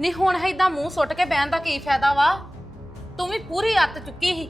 ਨਹੀਂ ਹੁਣ ਏਦਾਂ ਮੂੰਹ ਸੁੱਟ ਕੇ ਬਹਿਣ ਦਾ ਕੀ ਫਾਇਦਾ ਵਾ? ਤੂੰ ਵੀ ਪੂਰੀ ਅੱਤ ਚੁੱਕੀ ਸੀ।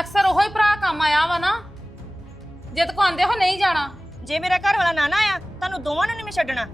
ਅਕਸਰ ਉਹੋ ਹੀ ਭਰਾ ਕੰਮ ਆਇਆ ਵਾ ਨਾ। ਜਦ ਕੋ ਆਂਦੇ ਹੋ ਨਹੀਂ ਜਾਣਾ। ਜੇ ਮੇਰਾ ਘਰ ਵਾਲਾ ਨਾ ਨਾ ਆਇਆ ਤੁਹਾਨੂੰ ਦੋਵਾਂ ਨੂੰ ਨਹੀਂ ਮੈਂ ਛੱਡਣਾ।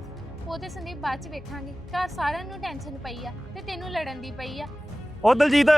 ਉਹ ਤੇ ਸੰਦੀਪ ਬਾਅਦ ਚ ਵੇਖਾਂਗੇ। ਘਰ ਸਾਰਿਆਂ ਨੂੰ ਟੈਨਸ਼ਨ ਪਈ ਆ ਤੇ ਤੈਨੂੰ ਲੜਨ ਦੀ ਪਈ ਆ। ਉਹ ਦਲਜੀਤ।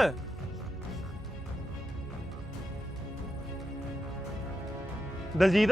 ਦਲਜੀਤ?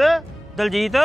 ਦਲਜੀਤ?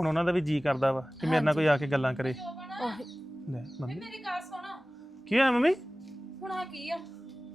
ਹੁਣ ਉਹਨਾਂ ਦਾ ਵੀ ਜੀ ਕਰਦਾ ਵਾ ਕਿ ਮੇਰੇ ਨਾਲ ਕੋਈ ਆ ਕੇ ਗੱਲਾਂ ਕਰੇ। ਲੈ ਮੰਮੀ। ਮੇਰੀ ਗੱਲ ਸੁਣ। ਕੀ ਹੋਇਆ ਮੰਮੀ? ਹੁਣ ਆ ਕੀ ਆ?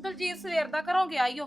ਦਲਜੀਤ ਸਵੇਰ ਦਾ ਘਰੋਂ ਗਿਆ ਈ ਓ।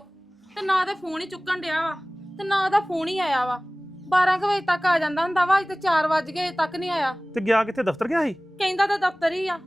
ਤੇ ਨਾ ਤੇ ਫੋਨ ਹੀ ਚੁੱਕਣ ਡਿਆ ਵਾ ਤੇ ਨਾ ਉਹਦਾ ਫੋਨ ਹੀ ਆਇਆ ਵਾ। 12 ਕੁ ਵਜੇ ਤੱਕ ਆ ਜਾਂਦਾ ਹੁੰਦਾ ਵਾ ਅੱਜ ਤੇ 4 ਵਜ ਗਏ ਅਜੇ ਤੱਕ ਨਹੀਂ ਆਇਆ। ਤੇ ਗਿਆ ਕਿੱਥੇ? ਦਫ਼ਤਰ ਗਿਆ ਸੀ? ਕਹਿੰਦਾ ਤਾਂ ਦਫ਼ਤਰ ਹੀ ਆ।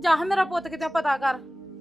ਜਾ ਮੇਰਾ ਪੁੱਤ ਕਿਤੇ ਪਤਾ ਕਰ।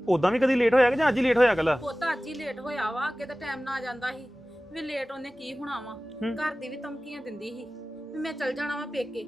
ਉਦਾਂ ਵੀ ਕਦੀ ਲੇਟ ਹੋਇਆ ਕਿ ਜਾਂ ਅੱਜ ਹੀ ਲੇਟ ਹੋਇਆ ਕੱਲ ਪੁੱਤ ਅੱਜ ਹੀ ਲੇਟ ਹੋਇਆ ਵਾ ਅੱਗੇ ਤਾਂ ਟਾਈਮ ਨਾਲ ਆ ਜਾਂਦਾ ਸੀ। ਵੀ ਲੇਟ ਉਹਨੇ ਕੀ ਹੋਣਾ ਵਾ। ਹੂੰ। ਘਰ ਦੀ ਵੀ ਧਮਕੀਆਂ ਦਿੰਦੀ ਸੀ। ਵੀ ਮੈਂ ਚੱਲ ਜਾਣਾ ਵਾ ਪੇਕੇ।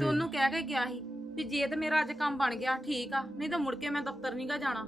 ਤੇ ਉਹਨੂੰ ਕਹਿ ਕੇ ਗਿਆ ਸੀ ਵੀ ਜੇ ਤੇ ਮੇਰਾ ਅੱਜ ਕੰਮ ਬਣ ਗਿਆ ਠੀਕ ਆ ਨਹੀਂ ਤਾਂ ਮੁੜ ਕੇ ਮੈਂ ਦਫ਼ਤਰ ਨਹੀਂਗਾ ਜਾਣਾ।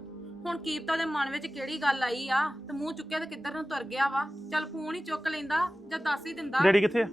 ਹੁਣ ਕੀਪਤਾ ਦੇ ਮਨ ਵਿੱਚ ਕਿਹੜੀ ਗੱਲ ਆਈ ਆ? ਤੇ ਮੂੰਹ ਚੁੱਕਿਆ ਤੇ ਕਿੱਧਰ ਨੂੰ ਤੁਰ ਗਿਆ ਵਾ? ਚੱਲ ਫੋਨ ਹੀ ਚੁੱਕ ਲੈਂਦਾ ਜਾਂ ਦੱਸ ਹੀ ਦਿੰਦਾ। ਡੈਡੀ ਕਿੱਥੇ ਆ?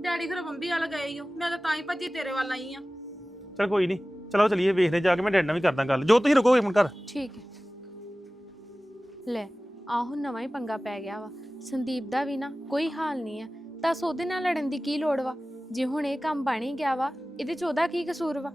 ਡੈਡੀ ਫਿਰ ਬੰਬੀ ਵਾਲ ਗਏ ਓ ਮੈਂ ਤਾਂ ਤਾਂ ਹੀ ਭੱਜੀ ਤੇਰੇ ਵੱਲ ਆਈ ਆ। ਚਲ ਕੋਈ ਨਹੀਂ ਚਲੋ ਚਲੀਏ ਵੇਖਦੇ ਜਾ ਕੇ ਮੈਂ ਡੈਡੀ ਨਾਲ ਵੀ ਕਰਦਾ ਗੱਲ। ਜੋ ਤੁਸੀਂ ਰੁਕੋਗੇ ਹੁਣ ਘਰ। ਠੀਕ ਹੈ। ਲੈ ਆਹੋ ਨਵਾਂ ਹੀ ਪੰਗਾ ਪੈ ਗਿਆ ਵਾ। ਸੰਦੀਪ ਦਾ ਵੀ ਨਾ ਕੋਈ ਹਾਲ ਨਹੀਂ ਆ। ਤਾਂ ਉਹਦੇ ਨਾਲ ਲੜਨ ਦੀ ਕੀ ਲੋੜ ਵਾ ਜੇ ਹੁਣ ਇਹ ਕੰਮ ਬਣ ਹੀ ਗਿਆ ਵਾ ਇਹਦੇ ਚ ਉਹਦਾ ਕੀ ਕਸੂਰ ਵਾ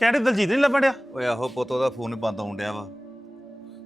ਕਹਿੰਦੇ ਦਲਜੀਤ ਨਹੀਂ ਲੱਭਣ ਡਿਆ ਓਏ ਆਹੋ ਪੁੱਤ ਉਹਦਾ ਫੋਨ ਬੰਦ ਆਉਣ ਡਿਆ ਵਾ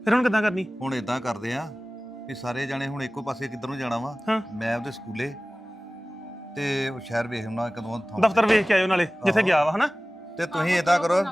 ਫਿਰ ਹੁਣ ਕਿੱਦਾਂ ਕਰਨੀ ਹੁਣ ਇਦਾਂ ਕਰਦੇ ਆ ਵੀ ਸਾਰੇ ਜਾਣੇ ਹੁਣ ਇੱਕੋ ਪਾਸੇ ਕਿੱਧਰ ਨੂੰ ਜਾਣਾ ਵਾ। ਮੈਂ ਉਹਦੇ ਸਕੂਲੇ ਤੇ ਉਹ ਸ਼ਹਿਰ ਵੇਖ ਆਉਣਾ ਇੱਕ ਦੋ ਥਾਂ ਦਫ਼ਤਰ ਵੇਖ ਕੇ ਆਇਓ ਨਾਲੇ ਜਿੱਥੇ। ਗਿਆ ਵਾ ਹਨਾ ਤੇ ਤੁਸੀਂ ਇਦਾਂ ਕਰੋ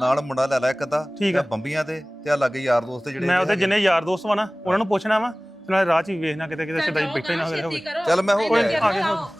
ਨਾਲ ਮੁੰਡਾ ਲੈ ਲੈ ਇੱਕ ਅੱਧਾ ਠੀਕ ਆ। ਤੇ ਬੰਬੀਆਂ ਤੇ ਤੇ ਆ ਲਾਗੇ ਯਾਰ ਦੋਸਤ ਜਿਹੜੇ ਮੈਂ ਉਹਦੇ ਹੈਗੇ। ਜਿੰਨੇ ਯਾਰ ਦੋਸਤ ਵਾ ਨਾ ਉਹਨਾਂ ਨੂੰ ਪੁੱਛਣਾ ਵਾ ਤੇ ਨਾਲੇ ਰਾਹ 'ਚ ਵੀ ਵੇਖਣਾ ਕਿਤੇ ਕਿਤੇ ਸਿੱਧਾ ਹੀ ਬੈਠਾ ਹੀ ਨਾ ਹੋਵੇ ਹੋਵੇ ਚੱਲ ਮੈਂ ਹੋ ਕੋਈ ਗਿਆ। ਆ ਆਓ।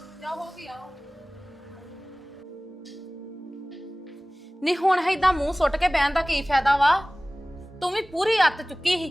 ਨਹੀਂ ਹੁਣ ਏਦਾਂ ਮੂੰਹ ਸੁੱਟ ਕੇ ਬਹਿਣ ਦਾ ਕੀ ਫਾਇਦਾ ਵਾ? ਤੂੰ ਵੀ ਪੂਰੀ ਅੱਤ ਚੁੱਕੀ ਸੀ।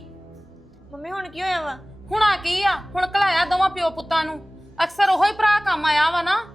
ਮੰਮੀ ਹੁਣ ਕੀ ਹੋਇਆ ਵਾ? ਹੁਣ ਆ ਕੀ ਆ? ਹੁਣ ਘਲਾਇਆ ਦੋਵਾਂ ਪਿਓ ਪੁੱਤਾਂ ਨੂੰ। ਅਕਸਰ ਉਹੋ ਹੀ ਭਰਾ ਕੰਮ ਆਇਆ ਵਾ ਨਾ।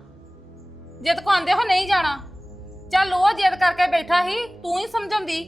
ਜਿੱਦ ਕੋ ਆਂਦੇ ਹੋ ਨਹੀਂ ਜਾਣਾ। ਚੱਲ ਉਹ ਜਿੱਦ ਕਰਕੇ ਬੈਠਾ ਸੀ ਤੂੰ ਹੀ ਸਮਝਾਉਂਦੀ।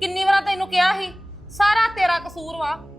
ਕਿੰਨੀ ਵਾਰ ਤੈਨੂੰ ਕਿਹਾ ਸੀ ਸਾਰਾ ਤੇਰਾ ਕਸੂਰ ਵਾ।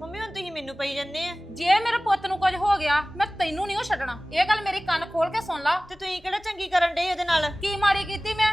ਮੰਮੀ ਹੁਣ ਤੁਸੀਂ ਮੈਨੂੰ ਪਈ ਜੰਨੇ ਆ। ਜੇ ਮੇਰੇ ਪੁੱਤ ਨੂੰ ਕੁਝ ਹੋ ਗਿਆ ਮੈਂ ਤੈਨੂੰ ਨਹੀਂ ਉਹ ਛੱਡਣਾ। ਇਹ ਗੱਲ ਮੇਰੀ ਕੰਨ ਖੋਲ ਕੇ ਸੁਣ ਲਾ। ਤੇ ਤੁਸੀਂ ਕਿਹੜਾ ਚੰਗੀ ਕਰਨ ਡੇ ਉਹਦੇ ਨਾਲ? ਕੀ ਮਾੜੀ ਕੀਤੀ ਮੈਂ?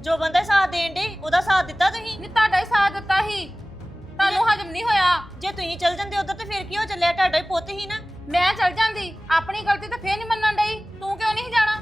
ਜੋ ਬੰਦਾ ਸਾਥ ਦੇਣ ਡੇ ਉਹਦਾ ਸਾਥ ਦਿੱਤਾ ਤੁਸੀਂ? ਨਹੀਂ ਤੁਹਾਡਾ ਹੀ ਸਾਥ ਦਿੱਤਾ ਸੀ। ਤੁਹਾਨੂੰ ਹਜਮ ਨਹੀਂ ਹੋਇਆ। ਜੇ ਤੁਸੀਂ ਚੱਲ ਜਾਂਦੇ ਉਧਰ ਤੇ ਫਿਰ ਕੀ ਹੋ ਚੱਲਿਆ? ਤੁਹਾਡਾ ਹੀ ਪੁੱਤ ਹੀ ਨਾ। ਮੈਂ ਚਲ ਜਾਂਦੀ ਆਪਣੀ ਗਲਤੀ ਤਾਂ ਫੇਰ ਨਹੀਂ ਮੰਨਣ ਡਈ। ਤੂੰ ਕਿਉਂ ਨਹੀਂ ਜਾਣਾ?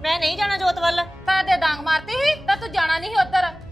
ਮੈਂ ਨਹੀਂ ਜਾਣਾ ਜੋਤ ਵੱਲ। ਤਾਂ ਦੇ ਡਾਂਗ ਮਾਰਤੀ ਸੀ ਤਾਂ ਤੂੰ ਜਾਣਾ ਨਹੀਂ ਉਧਰ।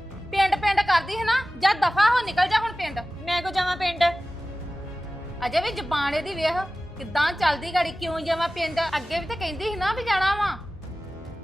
ਅਜੇ ਵੀ ਜ਼ਬਾਨ ਇਹਦੀ ਵੇਖ ਕਿੱਦਾਂ ਚੱਲਦੀ ਗਾੜੀ ਕਿਉਂ ਜਾਵਾਂ ਪਿੰਡ? ਅੱਗੇ ਵੀ ਤਾਂ ਕਹਿੰਦੀ ਸੀ ਨਾ ਵੀ ਜਾਣਾ ਵਾ।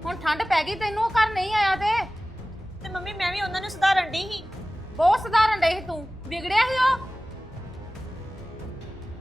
ਹੁਣ ਠੰਡ ਪੈ ਗਈ ਤੈਨੂੰ ਉਹ ਘਰ ਨਹੀਂ ਆਇਆ ਤੇ। ਤੇ ਮੰਮੀ ਮੈਂ ਵੀ ਉਹਨਾਂ ਨੂੰ ਸੁਧਾਰਨ ਡਈ ਸੀ। ਬਹੁਤ ਸੁਧਾਰਨ ਸੀ ਤੂੰ। ਵਿਗੜਿਆ ਸੀ ਉਹ?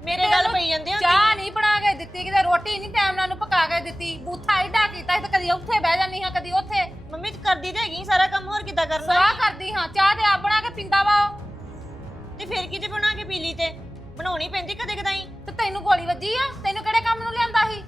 ਮੇਰੇ ਗੱਲ ਪਈ ਜਾਂਦੇ ਹੋ ਚਾਹ ਨਹੀਂ ਬਣਾ ਕੇ ਦਿੱਤੀ ਕਿਤੇ ਰੋਟੀ ਨਹੀਂ ਟਾਈਮ ਨਾਲ ਨੂੰ ਪਕਾ ਕੇ ਦਿੱਤੀ। ਬੂਥਾ ਏਡਾ ਕੀਤਾ ਸੀ ਤੇ ਕਦੀ ਉੱਥੇ ਬਹਿ ਜਾਂਦੀ ਹਾਂ ਕਦੀ ਉੱਥੇ। ਮੰਮੀ ਤੂੰ ਕਰਦੀ ਤੇ ਹੈਗੀ ਸਾਰਾ ਕੰਮ ਹੋਰ ਕਿੱਦਾਂ ਕਰਨਾ ਸਲਾਹ ਕਰਦੀ ਹਾਂ ਚਾਹ ਤੇ ਆਪ ਬਣਾ ਕੇ ਪੀਂਦਾ ਵਾ ਉਹ। ਤੇ ਫਿਰ ਕੀ ਜੇ ਬਣਾ ਕੇ ਪੀ ਲਈ ਤੇ? ਬਣਾਉਣੀ ਪੈਂਦੀ ਕਦੇ ਕਦਾਈ? ਤੇ ਤੈਨੂੰ ਗੋਲੀ ਵੱਜੀ ਆ? ਤੈਨੂੰ ਕਿਹੜੇ ਕੰਮ ਨੂੰ ਲਿਆਂਦਾ ਸੀ?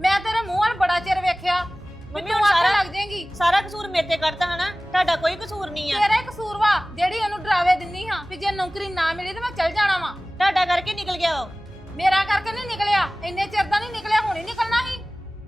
ਮੈਂ ਤੇਰੇ ਮੂੰਹ ਵੱਲ ਬੜਾ ਚਿਰ ਵੇਖਿਆ। ਮੰਮੀ ਮੰਮੀ ਹੁਣ ਸਾਰਾ- ਲੱਗ ਜਾਏਗੀ। ਸਾਰਾ ਕਸੂਰ ਮੇਰੇ ਤੇ ਕੱਢਤਾ ਹਨਾ? ਤੁਹਾਡਾ ਕੋਈ ਕਸੂਰ ਨਹੀਂ ਆ। ਤੇਰਾ ਹੀ ਕਸੂਰ ਵਾ ਜਿਹੜੀ ਉਹਨੂੰ ਡਰਾਵੇ ਦਿੰਨੀ ਹਾਂ ਵੀ ਜੇ ਨੌਕਰੀ ਨਾ ਮਿਲੀ ਤੇ ਮੈਂ ਚੱਲ ਜਾਣਾ ਵਾ। ਤੁਹਾਡਾ ਕਰਕੇ ਨਿਕਲ ਗਿਆ ਉਹ। ਮੇਰਾ ਕਰਕੇ ਨਹੀਂ ਨਿਕਲਿਆ। ਇੰਨੇ ਚਿਰ ਦਾ ਨਹੀਂ ਨਿਕਲਿਆ ਹੁਣ ਹੀ ਨਿਕਲਣਾ ਸੀ।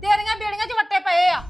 ਤੇਰੀਆਂ ਬੇੜੀਆਂ 'ਚ ਵੱਟੇ ਪਏ ਆ।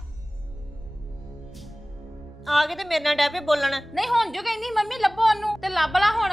ਆ ਕੇ ਤੇ ਮੇਰੇ ਨਾਲ ਡੈ ਪਏ ਬੋਲਣ। ਨਹੀਂ ਹੁਣ ਜੋ ਕਹਿੰਦੀ ਮੰਮੀ ਲੱਭੋ ਉਹਨੂੰ। ਤੇ ਲੱਭ ਲਾ ਹੁਣ।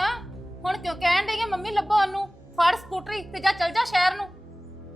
ਹੁਣ ਕਿਉਂ ਕਹਿਣ ਡਈ ਆ ਮੰਮੀ ਲੱਭੋ ਉਹਨੂੰ। ਫੜ ਸਕੂਟਰੀ ਤੇ ਜਾ ਚੱਲ ਜਾ ਸ਼ਹਿਰ ਨੂੰ।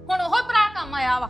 ਹੁਣ ਉਹ ਭਰਾ ਕੰਮ ਆਇਆ ਵਾ।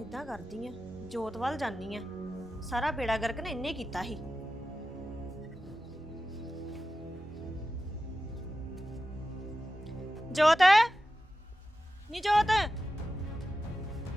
ਇਦਾਂ ਕਰਦੀ ਆ ਜੋਤ ਵੱਲ ਜਾਨੀ ਆ। ਸਾਰਾ ਬੇੜਾ ਗਰਕ ਨਾ ਇੰਨੇ ਕੀਤਾ ਸੀ। ਜੋਤ? ਨੀ ਜੋਤ?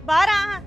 ਬਾਹਰ ਆ।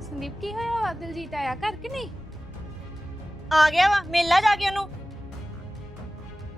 ਸੰਦੀਪ ਕੀ ਹੋਇਆ ਵਾ? ਦਿਲਜੀਤ ਆਇਆ ਘਰ ਕਿ ਨਹੀਂ? ਆ ਗਿਆ ਵਾ ਮੇਲਾ ਜਾ ਕੇ ਉਹਨੂੰ।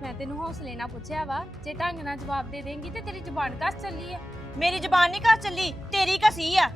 ਮੈਂ ਤੈਨੂੰ ਹੌਸਲੇ ਨਾਲ ਪੁੱਛਿਆ ਵਾ ਜੇ ਢੰਗ ਨਾਲ ਜਵਾਬ ਦੇ ਦੇਂਗੀ ਤੇ ਤੇਰੀ ਜ਼ੁਬਾਨ ਕੱਸ ਚੱਲੀ ਆ? ਮੇਰੀ ਜ਼ਬਾਨ ਨਹੀਂ ਘਸ ਚੱਲੀ ਤੇਰੀ ਘਸੀ ਆ।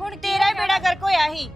ਹੁਣ ਕੀ ਤੇਰਾ ਹੀ ਗਿਆ? ਬੇੜਾ ਗਰਕ ਹੋਇਆ ਸੀ।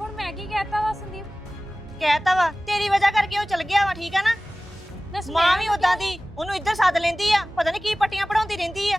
ਹੁਣ ਮੈਂ ਕੀ ਕਹਿਤਾ ਵਾ ਸੰਦੀਪ? ਕਹਿਤਾ ਵਾ ਤੇਰੀ ਵਜ੍ਹਾ ਕਰਕੇ ਉਹ ਚਲ ਗਿਆ ਵਾ ਠੀਕ ਆ ਨਾ? ਦੱਸ ਮਾਂ ਮੈਂ ਵੀ ਉਦਾਂ ਦੀ ਉਹਨੂੰ ਇੱਧਰ ਸੱਦ ਲੈਂਦੀ ਆ ਪਤਾ ਨਹੀਂ ਕੀ ਪੱਟੀਆਂ ਪੜਾਉਂਦੀ ਰਹਿੰਦੀ ਆ।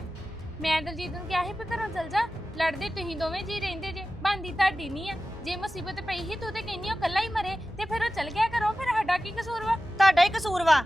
ਮੈਂ ਦਲਜੀਤ ਨੂੰ ਕਿਹਾ ਸੀ ਵੀ ਘਰੋਂ ਚਲ ਜਾ ਲੜਦੇ ਤੁਸੀਂ ਦੋਵੇਂ ਜੀ ਰਹਿੰਦੇ ਜੇ ਬੰਦੀ ਤੁਹਾਡੀ ਨਹੀਂ ਆ। ਜੇ ਮੁਸੀਬਤ ਪਈ ਹੀ ਤੂੰ ਤੇ ਕਹਿੰਨੀ ਉਹ ਕੱਲਾ ਹੀ ਮਰੇ ਤੇ ਫਿਰ ਉਹ ਚਲ ਗਿਆ ਘਰੋਂ ਫਿਰ ਸਾਡਾ ਕੀ ਕਸੂਰ ਵਾ? ਤੁਹਾਡਾ ਹੀ ਕਸੂਰ ਵਾ।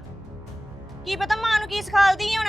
ਕੀ ਪਤਾ ਮਾਂ ਨੂੰ ਕੀ ਸਿਖਾਲਦੀ ਹੁਣ?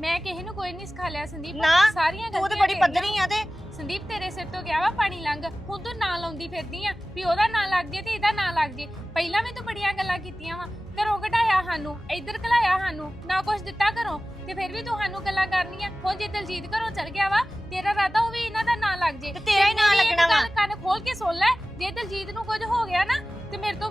ਮੈਂ ਕਿਸੇ ਨੂੰ ਕੋਈ ਨਹੀਂ ਸਿਖਾ ਲਿਆ ਸੰਦੀਪ ਨਾ, ਸਾਰੀਆਂ ਤੂੰ ਤੇ ਬੜੀ। ਪੱਧਰੀ ਆ ਤੇ। ਸੰਦੀਪ ਤੇਰੇ ਸਿਰ ਤੋਂ ਗਿਆ ਵਾ ਪਾਣੀ ਲੰਘ ਹੁਣ ਤੂੰ ਨਾਂ ਲਾਉਂਦੀ ਫਿਰਦੀ ਆ ਵੀ ਉਹਦਾ ਨਾਂ ਲੱਗ ਜੇ ਤੇ ਇਹਦਾ ਨਾਂ ਲੱਗ ਜੇ। ਪਹਿਲਾਂ ਵੀ ਤੂੰ ਬੜੀਆਂ ਗੱਲਾਂ ਕੀਤੀਆਂ ਵਾ ਘਰੋਂ ਘਟਾਇਆ ਸਾਨੂੰ ਇੱਧਰ ਘਲਾਇਆ ਸਾਨੂੰ ਨਾ ਕੁਝ ਦਿੱਤਾ ਘਰੋਂ ਤੇ ਫਿਰ ਵੀ ਤੂੰ ਸਾਨੂੰ ਗੱਲਾਂ ਕਰਨੀਆਂ। ਹੁਣ ਜੇ ਦਲਜੀਤ ਘਰੋਂ ਚਲ ਗਿਆ ਵਾ ਤੇਰਾ ਰਾਦਾ ਉਹ ਵੀ ਇਹਨਾਂ ਦਾ ਨਾਂ ਲੱਗ ਜੇ। ਤੇ ਤੇਰਾ ਹੀ ਨਾਂ ਮੇਰੀ ਇੱਕ ਲੱਗਣਾ ਵਾ। ਗੱਲ ਕੰਨ ਖੋਲ ਕੇ ਸੁਣ ਲੈ ਜੇ ਦਲਜੀਤ ਨੂੰ ਕੁਝ ਹੋ ਗਿਆ ਨਾ ਤੇ ਮੇਰੇ ਤੋਂ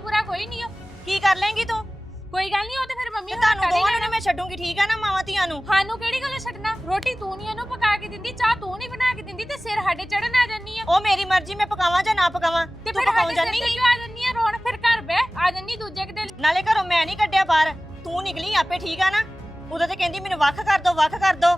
ਬੁਰਾ ਕੋਈ ਨਹੀਂ ਓ। ਕੀ ਕਰ ਲੇਂਗੀ ਤੂੰ? ਕੋਈ ਗੱਲ ਨਹੀਂ ਉਹ ਤੇ ਫਿਰ ਮੰਮੀ ਤੇ ਹੋਣਾ ਤੁਹਾਨੂੰ ਕਰ ਹੀ ਦੋਵਾਂ ਨੂੰ ਲੈਣਾ। ਨੀ ਮੈਂ ਛੱਡੂੰਗੀ ਠੀਕ ਆ ਨਾ ਮਾਵਾਂ ਧੀਆਂ ਨੂੰ? ਸਾਨੂੰ ਕਿਹੜੀ ਗੱਲ ਛੱਡਣਾ? ਰੋਟੀ ਤੂੰ ਨਹੀਂ ਇਹਨੂੰ ਪਕਾ ਕੇ ਦਿੰਦੀ ਚਾਹ ਤੂੰ ਨਹੀਂ ਬਣਾ ਕੇ ਦਿੰਦੀ ਤੇ ਸਿਰ ਸਾਡੇ ਚੜਨ ਆ ਜੰਨੀ ਆ। ਉਹ ਮੇਰੀ ਮਰਜ਼ੀ ਮੈਂ ਪਕਾਵਾਂ ਜਾਂ ਨਾ ਪਕਾਵਾਂ? ਤੇ ਤੂੰ ਫਿਰ ਪਕਾਉਂ ਸਾਡੇ ਸਿਰ ਜਾਨੀ ਤੇ ਕਿਉਂ ਆ ਜੰਨੀ ਆ? ਰੋਣ ਫਿਰ ਘਰ ਬਹਿ ਆ ਜੰਨੀ ਦੂਜੇ ਕਿਤੇ ਨਾਲੇ ਘਰੋਂ ਮੈਂ ਨਹੀਂ ਕੱਢਿਆ ਬਾਹਰ। ਤੂੰ ਨਿਕਲੀ ਆਪੇ ਠੀਕ ਆ ਨਾ? ਉਦੋਂ ਤੇ ਕਹਿੰਦੀ ਮੈਨੂੰ ਵੱਖ ਕਰ ਦੋ ਵੱਖ ਕਰ ਦੋ।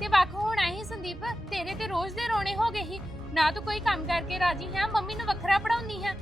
ਤੇ ਵੱਖ ਹੋਣਾ ਹੀ ਸੰਦੀਪ ਤੇਰੇ ਤੇ ਰੋਜ਼ ਦੇ ਰੋਣੇ ਹੋ ਗਏ ਹੀ ਨਾ ਤੂੰ ਕੋਈ ਕੰਮ ਕਰਕੇ ਰਾਜੀ ਹੈ ਮੰਮੀ ਨੂੰ ਵੱਖਰਾ ਪੜਾਉਣੀ ਹੈ।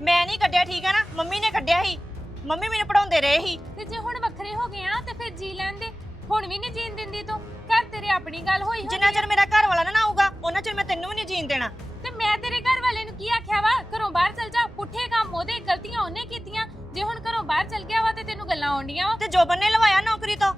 ਮੈਂ ਨਹੀਂ ਕੱਢਿਆ ਠੀਕ ਆ ਨਾ? ਮੰਮੀ ਨੇ ਕੱਢਿਆ ਸੀ। ਮੰਮੀ ਮੈਨੂੰ ਪੜਾਉਂਦੇ ਰਹੇ ਸੀ। ਤੇ ਜੇ ਹੁਣ ਵੱਖਰੇ ਹੋ ਗਏ ਆ ਤੇ ਫਿਰ ਜੀ ਲੈਂਦੇ ਹੁਣ ਵੀ ਨਹੀਂ ਜੀਣ ਦਿੰਦੀ ਤੂੰ। ਘਰ ਤੇਰੇ ਆਪਣੀ ਗੱਲ ਹੋਈ ਹੋਣੀ ਜਿੰਨਾ ਚਿਰ ਮੇਰਾ ਘਰ ਵਾਲਾ ਨਾ ਆਊਗਾ ਉਹਨਾਂ ਚਿਰ ਮੈਂ ਤੈਨੂੰ ਵੀ ਨਹੀਂ ਜੀਣ ਦੇਣਾ। ਤੇ ਮੈਂ ਤੇਰੇ ਘਰ ਵਾਲੇ ਨੂੰ ਕੀ ਆਖਿਆ ਵਾ? ਘਰੋਂ ਬਾਹਰ ਚਲ ਜਾ ਪੁੱਠੇ ਕੰਮ ਉਹਦੇ ਗਲਤੀਆਂ ਉਹਨੇ ਕੀਤੀਆਂ। ਜੇ ਹੁਣ ਘਰੋਂ ਬਾਹਰ ਚਲ ਗਿਆ ਵਾ ਤੇ ਤੈਨੂੰ ਗੱਲਾਂ ਆਉਂਦੀਆਂ ਵਾ। ਤੇ ਜੋਬਨ ਨੇ ਲਵਾਇਆ ਨੌਕਰੀ ਤੋਂ?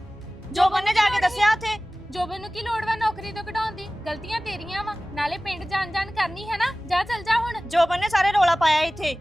ਜੋਬਨ ਨੇ ਜਾ ਕੇ ਦੱਸਿਆ ਉੱਥੇ? ਜੋਬਨ ਨੂੰ ਕੀ ਲੋੜ ਵਾ ਨੌਕਰੀ ਤੋਂ ਕਢਾਉਣ ਦੀ? ਗਲਤੀਆਂ ਤੇਰੀਆਂ ਵਾ। ਨਾਲੇ ਪਿੰਡ ਜਾਣ ਜਾਣ ਕਰਨੀ ਹੈ ਨਾ। ਜਾ ਚਲ ਜਾ ਹੁਣ। ਜੋਬਨ ਨੇ ਸਾਰੇ ਰੋਲਾ ਪਾਇਆ ਇੱਥੇ।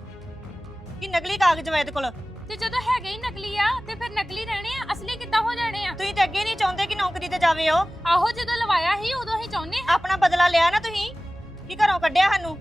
ਕਿ ਨਕਲੀ ਕਾਗਜ਼ ਵਾ ਇਹਦੇ ਕੋਲ? ਤੇ ਜਦੋਂ ਹੈਗੇ ਹੀ ਨਕਲੀ ਆ ਤੇ ਫਿਰ ਨਕਲੀ ਰਹਿਣੇ ਆ ਅਸਲੀ ਕਿੱਦਾਂ ਹੋ ਜਾਣੇ ਆ? ਤੁਸੀਂ ਤੇ ਅੱਗੇ ਨਹੀਂ ਚਾਹੁੰਦੇ ਕਿ ਨੌਕਰੀ ਤੇ ਜਾਵੇ ਉਹ। ਆਹੋ ਜਦੋਂ ਲਵਾਇਆ ਸੀ ਉਦੋਂ ਹੀ ਚਾਹੁੰਦੇ ਹਾਂ। ਆਪਣਾ ਬਦਲਾ ਲਿਆ ਨਾ ਤੁਸੀਂ। ਕਿ ਘਰੋਂ ਕੱਢਿਆ ਸਾਨੂੰ?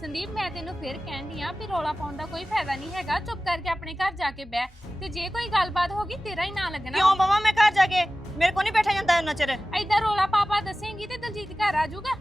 ਸੰਦੀਪ ਮੈਂ ਤੈਨੂੰ ਫਿਰ ਕਹਿੰਦੀ ਆ ਵੀ ਰੋਲਾ ਪਾਉਣ ਦਾ ਕੋਈ ਫਾਇਦਾ ਨਹੀਂ ਹੈਗਾ। ਚੁੱਪ ਕਰਕੇ ਆਪਣੇ ਘਰ ਜਾ ਕੇ ਬਹਿ। ਤੇ ਜੇ ਕੋਈ ਗੱਲਬਾਤ ਹੋ ਗਈ ਤੇਰਾ ਹੀ ਨਾਂ ਲੱਗਣਾ। ਕਿਉਂ ਬਵਾਂ ਮੈਂ ਘਰ ਜਾ ਕੇ? ਮੇਰੇ ਕੋ ਨਹੀਂ ਬੈਠਾ ਜਾਂਦਾ ਉਹਨਾਂ ਚਿਰ। ਐਦਾਂ ਰੋਲਾ ਪਾਪਾ ਦੱਸੇਂਗੀ ਤੇ ਦਲਜੀਤ ਘਰ ਆ ਜਾਊਗਾ।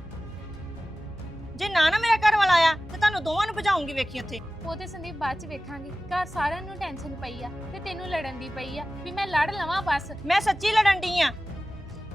ਜੇ ਨਾ ਨਾ ਮੇਰਾ ਘਰ ਵਾਲਾ ਆਇਆ ਤੇ ਤੁਹਾਨੂੰ ਦੋਵਾਂ ਨੂੰ ਭਜਾਉਂਗੀ ਵੇਖੀ ਉੱਥੇ। ਉਹ ਤੇ ਸੰਦੀਪ ਬਾਅਦ ਚ ਵੇਖਾਂਗੇ। ਘਰ ਸਾਰਿਆਂ ਨੂੰ ਟੈਨਸ਼ਨ ਪਈ ਆ ਤੇ ਤੈਨੂੰ ਲੜਨ ਦੀ ਪਈ ਆ ਵੀ ਮੈਂ ਲੜ ਲਵਾਂ ਬਸ। ਮੈਂ ਸੱਚੀ ਲੜਨ ਡਈ ਆ।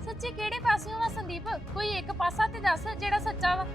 ਸੱਚੇ ਕਿਹੜੇ ਪਾਸਿਓਂ ਵਾ ਸੰਦੀਪ? ਕੋਈ ਇੱਕ ਪਾਸਾ ਤੇ ਦੱਸ ਜਿਹੜਾ ਸੱਚਾ ਵਾ।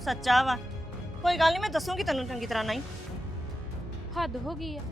ਸੱਚਾ ਵਾ। ਕੋਈ ਗੱਲ ਨਹੀਂ ਮੈਂ ਦੱਸੂਗੀ ਤੈਨੂੰ ਚੰਗੀ ਤਰ੍ਹਾਂ ਨਹੀਂ? ਹੱਦ ਹੋ ਗਈ ਆ।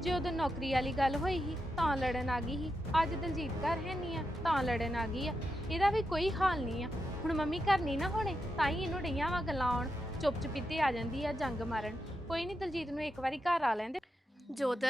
ਜੇ ਉਹਦੇ ਨੌਕਰੀ ਵਾਲੀ ਗੱਲ ਹੋਈ ਸੀ ਤਾਂ ਲੜਨ ਆ ਗਈ ਸੀ। ਅੱਜ ਦਲਜੀਤ ਘਰ ਹੈ ਨਹੀਂ ਆ ਤਾਂ ਲੜਨ ਆ ਗਈ ਆ। ਇਹਦਾ ਵੀ ਕੋਈ ਹਾਲ ਨਹੀਂ ਆ। ਹੁਣ ਮੰਮੀ ਘਰ ਨਹੀਂ ਨਾ ਹੋਣੇ ਤਾਂ ਹੀ ਇਹਨੂੰ ਡਈਆਂ ਵਾ ਗੱਲਾਂ ਆਉਣ। ਚੁੱਪ ਚੁਪੀਤੇ ਆ ਜਾਂਦੀ ਆ ਜੰਗ ਮਾਰਨ। ਕੋਈ ਨਹੀਂ ਦਲਜੀਤ ਨੂੰ ਇੱਕ ਵਾਰੀ ਘਰ ਆ ਲੈਂਦੇ। ਜੋਤ।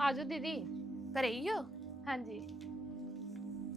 ਆਜੋ ਦੀਦੀ। ਘਰੇ ਹੀ ਹੋ? ਹਾਂਜੀ।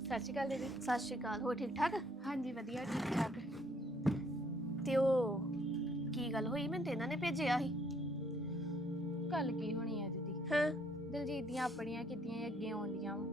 ਸਤਿ ਸ਼੍ਰੀ ਅਕਾਲ ਦੀਦੀ। ਸਤਿ ਸ਼੍ਰੀ ਅਕਾਲ ਹੋ ਠੀਕ ਠਾਕ? ਹਾਂਜੀ ਵਧੀਆ ਠੀਕ ਠਾਕ। ਤੇ ਉਹ ਕੀ ਗੱਲ ਹੋਈ? ਮੈਨੂੰ ਤੇ ਇਹਨਾਂ ਨੇ ਭੇਜਿਆ ਸੀ। ਗੱਲ ਕੀ ਹੋਣੀ ਆ ਦੀਦੀ? ਹਾਂ। ਦਲਜੀਤ ਦੀਆਂ ਆਪਣੀਆਂ ਕੀਤੀਆਂ ਅੱਗੇ ਆਉਂਦੀਆਂ ਵਾ।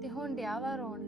ਤੇ ਹੁਣ ਡਿਆ ਵਾ ਰੋਣ।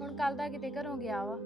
ਹੁਣ ਕੱਲ ਦਾ ਕਿਤੇ ਘਰੋਂ ਗਿਆ ਵਾ।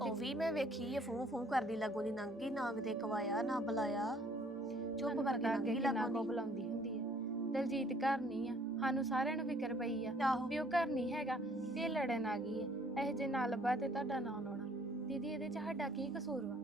ਉਹ ਵੀ ਮੈਂ ਵੇਖੀ ਇਹ ਫੂੰ ਫੂੰ ਕਰਦੀ ਲੱਗੋ ਦੀ ਨੰਗੀ ਨਾ ਕਿਤੇ ਕਵਾਇਆ ਨਾ ਬੁਲਾਇਆ। ਚੁੱਪ ਤੁਹਾਨੂੰ ਕਰਕੇ ਪਤਾ ਅੱਗੇ ਨੰਗੀ ਕਿੰਨਾ ਕੁ ਲੱਗੋ ਬੁਲਾਉਂਦੀ ਹੁੰਦੀ ਹੈ ਦਲਜੀਤ ਘਰ ਨਹੀਂ ਆ ਸਾਨੂੰ ਸਾਰਿਆਂ ਨੂੰ ਫਿਕਰ ਪਈ ਆ ਆਹੋ। ਵੀ ਉਹ ਘਰ ਨਹੀਂ ਹੈਗਾ ਤੇ ਇਹ ਲੜਨ ਆ ਗਈ ਹੈ ਇਹ ਜੇ ਨਾ ਲੱਭਾ ਤੇ ਤੁਹਾਡਾ ਨਾਂ ਲਾਉਣਾ। ਦੀਦੀ ਇਹਦੇ ਚ ਸਾਡਾ ਕੀ ਕਸੂਰ ਵਾ?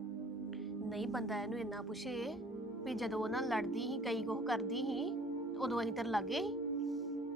ਨਹੀਂ ਬੰਦਾ ਇਹਨੂੰ ਇੰਨਾ ਪੁੱਛੇ ਵੀ ਜਦੋਂ ਉਹਨਾਂ ਲੜਦੀ ਸੀ ਕਈ ਕੁਝ ਕਰਦੀ ਸੀ ਉਦੋਂ ਅਸੀਂ ਤੇਰੇ ਲਾਗੇ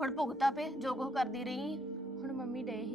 ਹੁਣ ਭੁਗਤਾ ਪਏ ਜੋ ਕੁਝ ਕਰਦੀ ਰਹੀ। ਹੁਣ ਮੰਮੀ ਡੇ ਹੀ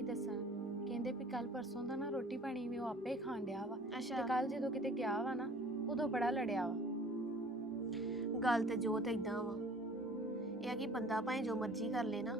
ਕਹਿੰਦੇ ਵੀ ਕੱਲ ਪਰਸੋਂ ਦਾ ਨਾ ਰੋਟੀ ਪਾਣੀ ਵੀ ਉਹ ਆਪੇ ਖਾਣ ਡਿਆ ਵਾ। ਤੇ ਅੱਛਾ। ਕੱਲ ਜਦੋਂ ਕਿਤੇ ਗਿਆ ਵਾ ਨਾ ਉਦੋਂ ਬੜਾ ਲੜਿਆ ਵਾ। ਗੱਲ ਤੇ ਜੋ ਤੇ ਇਦਾਂ ਵਾ। ਇਹ ਆ ਕਿ ਬੰਦਾ ਭਾਵੇਂ ਜੋ ਮਰਜ਼ੀ ਕਰ ਲੇ ਨਾ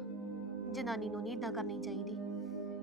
ਜਨਾਨੀ ਨੂੰ ਨਹੀਂ ਇਦਾਂ ਕਰਨੀ ਚਾਹੀਦੀ।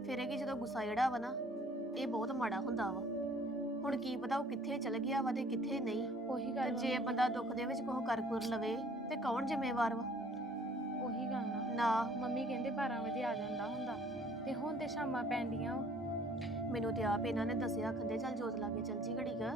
ਫਿਰ ਇਹ ਕਿ ਜਦੋਂ ਗੁੱਸਾ ਜਿਹੜਾ ਵਾ ਨਾ ਇਹ ਬਹੁਤ ਮਾੜਾ ਹੁੰਦਾ ਵਾ। ਹੁਣ ਕੀ ਪਤਾ ਉਹ ਕਿੱਥੇ ਚਲ ਗਿਆ ਵਾ ਤੇ ਕਿੱਥੇ ਨਹੀਂ। ਉਹੀ ਤੇ ਗੱਲ ਜੇ ਬੰਦਾ ਦੁੱਖ ਦੇ ਵਿੱਚ ਕੋਹ ਕਰ ਕੁਰ ਲਵੇ ਤੇ ਕੌਣ ਜ਼ਿੰਮੇਵਾਰ ਵਾ? ਉਹੀ ਗੱਲ ਨਾ ਨਾ। ਮੰਮੀ ਕਹਿੰਦੇ 12 ਵਜੇ ਆ ਜਾਂਦਾ ਹੁੰਦਾ। ਤੇ ਹੁਣ ਤੇ ਸ਼ਾਮਾਂ ਪੈਂਦੀਆਂ ਵਾ। ਮੈਨੂੰ ਤੇ ਆਪ ਇਹਨਾਂ ਨੇ ਦੱਸਿਆ ਖੰਦੇ ਚੱਲ ਜੋਤ ਲਾਗੇ ਚੱਲ ਜੀ ਘੜੀ ਕ।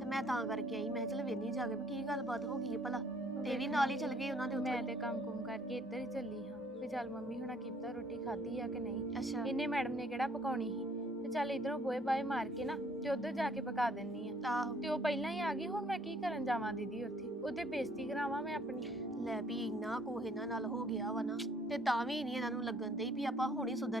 ਤੇ ਮੈਂ ਤਾਂ ਕਰਕੇ ਆਈ ਮੈਂ ਕਿਹਾ ਚੱਲ ਵੇਨੀ ਜਾ ਕੇ ਵੀ ਕੀ ਗੱਲਬਾਤ ਹੋ ਗਈ ਹੈ ਭਲਾ। ਤੇ ਵੀ ਨਾਲ ਹੀ ਚਲ ਗਏ ਉਹਨਾਂ ਦੇ ਮੈਂ ਉੱਥੇ ਤੇ ਕੰਮ ਕੁਮ ਕਰਕੇ ਇੱਧਰ ਹੀ ਚੱਲੀ ਹਾਂ। ਵੀ ਚੱਲ ਮੰਮੀ ਹੁਣਾ ਕੀਤਾ ਰੋਟੀ ਖਾਧੀ ਆ ਕਿ ਨਹੀਂ? ਅੱਛਾ। ਇਹਨੇ ਮੈਡਮ ਨੇ ਕਿਹੜਾ ਪਕਾਉਣੀ ਸੀ? ਤੇ ਚੱਲ ਇਧਰੋਂ ਬੋਏ ਬਾਏ ਮਾਰ ਕੇ ਨਾ ਤੇ ਉਧਰ ਜਾ ਕੇ ਪਕਾ ਦਿੰਨੀ ਆ। ਆਹੋ। ਤੇ ਉਹ ਪਹਿਲਾਂ ਹੀ ਆ ਗਈ ਹੁਣ ਮੈਂ ਕੀ ਕਰਨ ਜਾਵਾਂ ਦੀਦੀ ਉੱਥੇ? ਉਹਦੇ ਬੇਇੱਜ਼ਤੀ ਕਰਾਵਾਂ ਮੈਂ ਆਪਣੀ। ਲੈ ਵੀ ਇੰਨਾ ਕੋਹ ਇਹਨਾਂ ਨਾਲ ਹੋ ਗਿਆ ਵਾ ਨਾ ਤੇ ਤਾਂ ਵੀ ਨਹੀਂ ਇਹਨਾਂ ਨੂੰ ਲੱਗਣ ਦੇ ਵੀ ਆਪਾਂ ਹੁਣੇ ਸੁਧਰ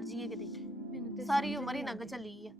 ਜੀਏ ਕਿਤੇ। ਮੈਨੂੰ ਤੇ ਸਾਰੀ ਸਮਝ ਉਮਰ ਹੀ ਨਹੀਂ ਲੰਘ ਚੱਲੀ ਆ।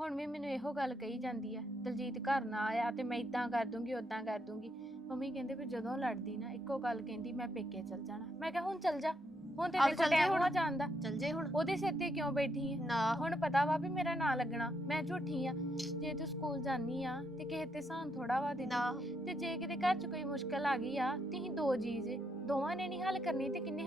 ਹੁਣ ਵੀ ਮੈਨੂੰ ਇਹੋ ਗੱਲ ਕਹੀ ਜਾਂਦੀ ਆ ਦਲਜੀਤ ਘਰ ਨਾ ਆਇਆ ਤੇ ਮੈਂ ਇਦਾਂ ਕਰ ਦੂੰਗੀ ਉਦਾਂ ਕਰ ਦੂੰਗੀ। ਮੰਮੀ ਕਹਿੰਦੇ ਵੀ ਜਦੋਂ ਲੜਦੀ ਨਾ ਇੱਕੋ ਗੱਲ ਕਹਿੰਦੀ ਮੈਂ ਪੇਕੇ ਚੱਲ ਜਾਣਾ। ਮੈਂ ਕਿਹਾ ਹੁਣ ਚੱਲ ਜਾ। ਹੁਣ ਤੇ ਆਹੋ ਦੇਖੋ ਚੱਲ ਜਾ ਟਾਈਮ ਹੁਣ। ਹੋ ਜਾਂਦਾ। ਚੱਲ ਜੇ ਹੁਣ। ਉਹਦੇ ਸਿਰ ਤੇ ਕਿਉਂ ਬੈਠੀ ਹੈ ਨਾ। ਹੁਣ ਪਤਾ ਵਾ ਵੀ ਮੇਰਾ ਨਾਂ ਲੱਗਣਾ। ਮੈਂ ਝੂਠੀ ਆ। ਜੇ ਤੂੰ ਸਕੂਲ ਜਾਨੀ ਆ ਤੇ ਕਿਸੇ ਤੇ ਸਾਨ ਥੋੜਾ ਵਾ ਨਾ। ਤੇ ਜੇ ਕਿਤੇ ਘਰ 'ਚ ਕੋਈ ਮੁਸ਼ਕਲ ਆ ਗਈ ਆ ਤੁਸੀਂ ਦੋ ਜੀ ਜੇ। ਦੋਵਾਂ ਨੇ ਨਹੀਂ ਹੱਲ ਕਰਨੀ ਤੇ ਕਿੰਨੇ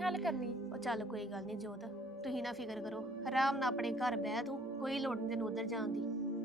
ਹੱਲ ਕਰਨੀ? ਉਹ ਚੱਲ ਕੋਈ ਗੱਲ ਨਹੀਂ ਜੋਤ। ਤੁਸੀਂ ਨਾ ਫਿਕਰ ਕਰੋ। ਆਰਾਮ ਨਾਲ ਆਪਣੇ ਘਰ ਬਹਿ ਤੂੰ। ਕੋਈ ਲੋੜ ਨਹੀਂ ਤੈਨੂੰ ਉਧਰ ਜਾਣ ਦੀ।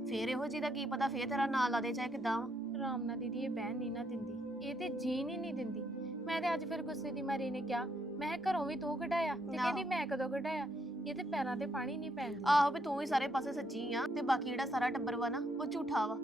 ਫੇਰ ਇਹੋ ਜਿਹੀ ਦਾ ਕੀ ਪਤਾ ਫੇਰ ਤੇਰਾ ਨਾਂ ਲਾ ਦੇ ਚਾਹੇ ਕਿਦਾਂ ਆਰਾਮ ਨਾਲ ਦੀਦੀ ਇਹ ਬਹਿਣ ਨਹੀਂ ਨਾ ਦਿੰਦੀ। ਇਹ ਤੇ ਜੀਣ ਹੀ ਨਹੀਂ ਦਿੰਦੀ। ਮੈਂ ਤੇ ਅੱਜ ਫਿਰ ਗੁੱਸੇ ਦੀ ਮਾਰੀ ਨੇ ਕਿਹਾ ਮੈਂ ਕਿਹਾ ਘਰੋਂ ਵੀ ਤੂੰ ਕਢਾਇਆ। ਤੇ। ਕਹਿੰਦੀ ਮੈਂ ਕਦੋਂ ਕਢਾਇਆ? ਇਹ ਤੇ ਪੈਰਾਂ ਤੇ ਪਾਣੀ ਨਹੀਂ ਪੈਣ ਆਹੋ ਵੀ ਤੂੰ ਵੀ ਸਾਰੇ ਪਾਸੇ ਸੱਚੀ ਆ ਤੇ ਬਾਕੀ ਜਿਹੜਾ ਸਾਰਾ ਟੱਬਰ ਵਾ ਨਾ ਉਹ ਝੂਠਾ ਵਾ।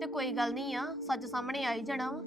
ਤੇ ਕੋਈ ਗੱਲ ਨਹੀਂ ਆ ਸੱਚ ਸਾਹਮਣੇ ਆ ਹੀ ਜਾਣਾ ਵਾ।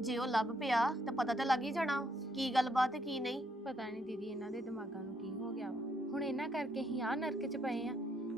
ਜੇ ਉਹ ਲੱਭ ਪਿਆ ਤਾਂ ਪਤਾ ਤਾਂ ਲੱਗ ਹੀ ਜਾਣਾ ਵਾ ਕੀ ਗੱਲਬਾਤ ਤੇ ਕੀ ਨਹੀਂ। ਪਤਾ ਨਹੀਂ ਦੀਦੀ ਇਹਨਾਂ ਦੇ ਦਿਮਾਗਾਂ ਨੂੰ ਕੀ ਹੋ ਗਿਆ ਵਾ। ਹੁਣ ਇਹਨਾਂ ਕਰਕੇ ਹੀ ਆ ਨਰਕ 'ਚ ਪਏ ਆ।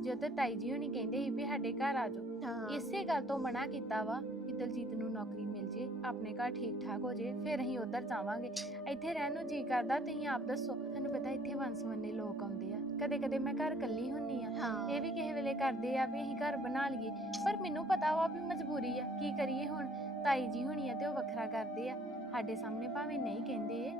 ਜਦੋਂ ਤਾਈ ਜੀ ਹੁਣੀ ਕਹਿੰਦੇ ਸੀ ਵੀ ਸਾਡੇ ਘਰ ਆ ਜਾਓ। ਹਾਂ। ਇਸੇ ਗੱਲ ਤੋਂ ਮਨਾ ਕੀਤਾ ਵਾ ਕਿ ਦਲਜੀਤ ਨੂੰ ਨੌਕਰੀ ਜੇ ਆਪਣੇ ਘਰ ਠੀਕ ਠਾਕ ਹੋ ਜੇ ਫਿਰ ਅਸੀਂ ਉਧਰ ਜਾਵਾਂਗੇ। ਇੱਥੇ ਰਹਿਣ ਨੂੰ ਜੀ ਕਰਦਾ ਤੁਸੀਂ ਆਪ ਦੱਸੋ। ਤੁਹਾਨੂੰ ਪਤਾ ਇੱਥੇ ਵੰਸਵੰਨੇ ਲੋਕ ਆਉਂਦੇ ਆ। ਕਦੇ ਕਦੇ ਮੈਂ ਘਰ ਇਕੱਲੀ ਹੁੰਨੀ ਆ। ਹਾਂ। ਇਹ ਵੀ ਕਿਸੇ ਵੇਲੇ ਕਰਦੇ ਆ ਵੀ ਅਸੀਂ ਘਰ ਬਣਾ ਲਈਏ। ਪਰ ਮੈਨੂੰ ਪਤਾ ਵਾ ਵੀ ਮਜਬੂਰੀ ਆ। ਕੀ ਕਰੀਏ ਹੁਣ? ਤਾਈ ਜੀ ਹੋਣੀ ਆ ਤੇ ਉਹ ਵੱਖਰਾ ਕਰਦੇ ਆ। ਸਾਡੇ ਸਾਹਮਣੇ ਭਾਵੇਂ ਨਹੀਂ ਕਹਿੰਦੇ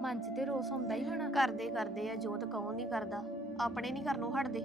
ਮਨ 'ਚ ਤੇ ਰੋਸ ਹੁੰਦਾ ਹੀ ਹੋਣਾ। ਕਰਦੇ ਕਰਦੇ ਆ ਜੋਤ ਕੌਣ ਨਹੀਂ ਕਰਦਾ। ਆਪਣੇ ਨਹੀਂ ਕਰਨੋਂ ਹਟਦੇ।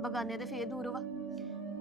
ਬਗਾਨੇ ਤੇ ਫੇਰ ਦੂਰ ਵਾ।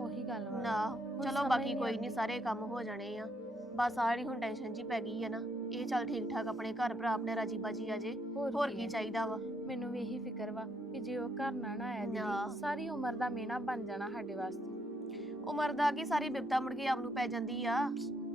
ਉਹੀ ਗੱਲ ਵਾ। ਨਾ ਚਲੋ ਸਮਝ ਬਾਕੀ ਨਹੀਂ ਕੋਈ ਆਉਂਦੀ। ਨਹੀਂ ਸਾਰੇ ਕੰਮ ਹੋ ਜਾਣੇ ਆ। ਬਸ ਆੜੀ ਹੁਣ ਟੈਨਸ਼ਨ ਜੀ ਪੈ ਗਈ ਆ ਨਾ ਇਹ ਚੱਲ ਠੀਕ ਠਾਕ ਆਪਣੇ ਘਰ ਭਰਾ ਆਪਣੇ ਰਾਜੀ ਬਾਜੀ ਆ ਜੇ ਹੋਰ ਕੀ ਆ? ਚਾਹੀਦਾ ਵਾ? ਮੈਨੂੰ ਵੀ ਇਹੀ ਫਿਕਰ ਵਾ ਕਿ ਜੇ ਉਹ ਘਰ ਨਾ ਨਾ ਆਇਆ ਨਾ। ਦੀਦੀ ਸਾਰੀ ਉਮਰ ਦਾ ਮੇਨਾ ਬਣ ਜਾਣਾ ਸਾਡੇ ਵਾਸਤੇ। ਉਮਰ ਦਾ ਕੀ? ਸਾਰੀ ਬਿਪਤਾ ਮੁੜ ਕੇ ਆਪ ਨੂੰ ਪੈ ਜਾਂਦੀ ਆ।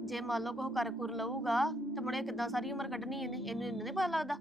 ਜੇ ਮੰਨ ਲਓ ਕੋਹ ਕਰ ਕੁਰ ਲਊਗਾ ਤੇ ਮੁੜੇ ਕਿੱਦਾਂ ਸਾਰੀ ਉਮਰ ਕੱਢਣੀ ਇਹਨੇ? ਇਹਨੂੰ ਇਹਨੂੰ ਨਹੀਂ ਪਤਾ ਲੱਗਦਾ।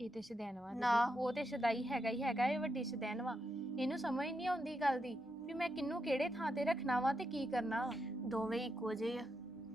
ਇਹ ਤੇ ਸ਼ਦੈਨ ਵਾ ਨਾ। ਉਹ ਤੇ ਸ਼ਦਾਈ ਹੈਗਾ ਹੀ ਹੈਗਾ ਇਹ ਵੱਡੀ ਸ਼ਦੈਨ ਵਾ ਇਹਨੂੰ ਸਮਝ ਨਹੀਂ ਆਉਂਦੀ ਗੱਲ ਦੀ ਵੀ ਮੈਂ ਕਿੰਨੂੰ ਕਿਹੜੇ ਥਾਂ ਤੇ ਰੱਖਣਾ ਵਾ ਤੇ ਕੀ ਕਰਨਾ ਵਾ। ਦੋਵੇਂ ਇੱਕੋ ਜਿਹੇ ਆ।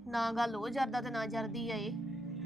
ਨਾ ਗੱਲ ਉਹ ਜਰਦਾ ਤੇ ਨਾ ਜਰਦੀ ਆ ਇਹ।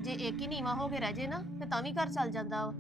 ਜੇ ਇੱਕ ਹੀ ਨੀਵਾ ਹੋ ਕੇ ਰਹਿ ਜੇ ਨਾ ਤੇ ਤਾਂ ਵੀ ਘਰ ਚੱਲ ਜਾਂਦਾ ਵਾ।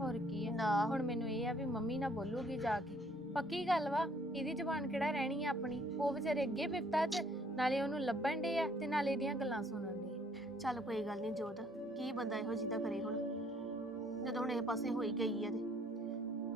ਹੋਰ ਕੀ ਆ। ਨਾ। ਹੁਣ ਮੈਨੂੰ ਇਹ ਆ ਵੀ ਮੰਮੀ ਨਾ ਬੋਲੂਗੀ ਜਾ ਕੇ। ਪੱਕੀ ਗੱਲ ਵਾ ਇਹਦੀ ਜ਼ਬਾਨ ਕਿਹੜਾ ਰਹਿਣੀ ਆ ਆਪਣੀ? ਉਹ ਵਿਚਾਰੇ ਅੱਗੇ ਬਿਪਤਾ 'ਚ ਨਾਲੇ ਉਹਨੂੰ ਲੱਭਣ ਦੇ ਆ ਤੇ ਨਾਲੇ ਇਹਦੀਆਂ ਗੱਲਾਂ ਸੁਣਨ ਦੇ ਚੱਲ ਕੋਈ ਗੱਲ ਨਹੀਂ ਜੋਤ ਕੀ ਬੰਦਾ ਇਹੋ ਜਿਹਦਾ ਕਰੇ ਹੁਣ? ਜਦੋਂ ਹੁਣ ਇਹ ਪਾਸੇ ਹੋਈ ਗਈ ਆ ਤੇ।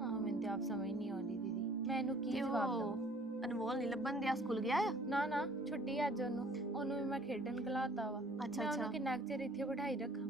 ਆਹ ਮੈਨੂੰ ਤੇ ਆਪ ਸਮਝ ਨਹੀਂ ਆਉਂਦੀ ਦੀਦੀ। ਮੈਂ ਇਹਨੂੰ ਕੀ ਜਵਾਬ ਦਵਾਂ? ਅਨਮੋਲ ਨਹੀਂ ਲੱਭਣ ਦਿਆ ਸਕੂਲ ਗਿਆ ਆ? ਨਾ ਨਾ ਛੁੱਟੀ ਅੱਜ ਉਹਨੂੰ। ਉਹਨੂੰ ਵੀ ਮੈਂ ਖੇਡਣ ਘਲਾਤਾ ਵਾ। ਅੱਛਾ ਮੈਂ ਅੱਛਾ। ਉਹਨੂੰ ਕਿੰਨਾ ਕੁ ਚਿਰ ਇੱਥੇ ਬਿਠਾਈ ਰੱਖਾਂ?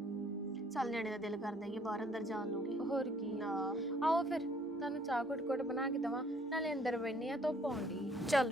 ਚੱਲ ਨਿਆਣੇ ਦਾ ਦਿਲ ਕਰਦਾ ਹੀ ਆ ਬਾਹਰ ਅੰਦਰ ਜਾਣ ਨੂੰ ਕਿ ਹੋਰ ਕੀ। ਆ। ਨਾ। ਆਓ ਫਿਰ ਤੁਹਾਨੂੰ ਚਾਹ ਘੁੱਟ ਬਣਾ ਕੇ ਦਵਾਂ ਨਾਲੇ ਅੰਦਰ ਬੈਠਨੇ ਆ ਧੁੱਪ ਆਉਂਦੀ ਚੱਲ।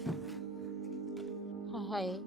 ਹਾਏ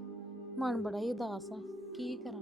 ਮਨ ਬੜਾ ਹੀ ਉਦਾਸ ਆ। ਕੀ ਕਰਾਂ?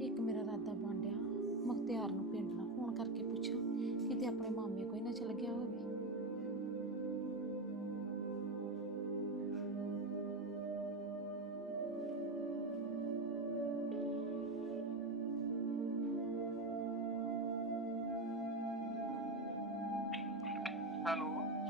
ਇੱਕ ਮੇਰਾ ਰਾਦਾ ਬਣ ਡਿਆ ਮੁਖਤਿਆਰ ਨੂੰ ਪਿੰਡ ਨਾਲ ਫੋਨ ਕਰਕੇ ਪੁੱਛਾਂ ਕਿਤੇ ਆਪਣੇ ਮਾਮੇ ਕੋਈ ਨਾ ਚਲ ਗਿਆ ਹੋਵੇ।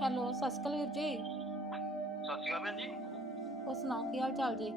ਹੈਲੋ ਸਤਿ ਸ਼੍ਰੀ ਅਕਾਲ ਵੀਰ ਜੀ। ਸਤਿ ਸ਼੍ਰੀ ਅਕਾਲ ਭੈਣ ਜੀ। ਉਹ ਸੁਣਾਓ ਕੀ ਹਾਲ ਚਾਲ ਜੀ?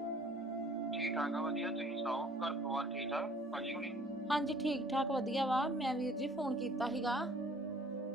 ਠੀਕ ਠਾਕ ਆ ਵਧੀਆ। ਤੁਸੀਂ ਸੁਣਾਓ ਘਰ ਪਰਿਵਾਰ ਠੀਕ ਠਾਕ? ਭਾਜੀ ਹੁਣੀ? ਹਾਂਜੀ ਠੀਕ ਠਾਕ ਵਧੀਆ ਵਾ। ਮੈਂ ਵੀਰ ਜੀ ਫੋਨ ਕੀਤਾ ਸੀਗਾ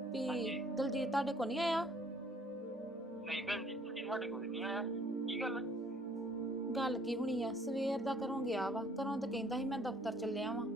ਵੀ ਹਾਂਜੀ। ਦਲਜੀਤ ਤੁਹਾਡੇ ਕੋਲ ਨਹੀਂ ਆਇਆ? ਨਹੀਂ ਭੈਣ ਜੀ ਤੁਸੀਂ ਸਾਡੇ ਕੋਲ ਨਹੀਂ ਆਇਆ। ਕੀ ਗੱਲ ਗੱਲ ਕੀ ਹੋਣੀ ਆ? ਸਵੇਰ ਦਾ ਘਰੋਂ ਗਿਆ ਵਾ। ਘਰੋਂ ਤਾਂ ਕਹਿੰਦਾ ਸੀ ਮੈਂ ਦਫ਼ਤਰ ਚੱਲਿਆ ਵਾਂ।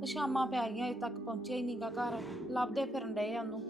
ਤੇ ਸ਼ਾਮਾਂ ਪੈ ਗਈਆਂ ਅਜੇ ਤੱਕ ਪਹੁੰਚਿਆ ਹੀ ਨਹੀਂਗਾ ਘਰ। ਲੱਭਦੇ ਫਿਰਨ ਡਏ ਆ ਉਹਨੂੰ।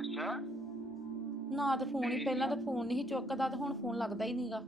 ਅੱਛਾ। ਨਾ ਤੇ ਫੋਨ ਹੀ ਪਹਿਲਾਂ ਤਾਂ ਫੋਨ ਨਹੀਂ ਸੀ ਚੁੱਕਦਾ ਤੇ ਹੁਣ ਫੋਨ ਲੱਗਦਾ ਹੀ ਨਹੀਂਗਾ।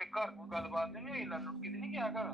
ਤੇ ਘਰ ਕੋਈ ਗੱਲਬਾਤ ਨਹੀਂ ਹੋਈ? ਲੰਨ ਕਿਤੇ ਨਹੀਂ ਗਿਆ ਘਰ?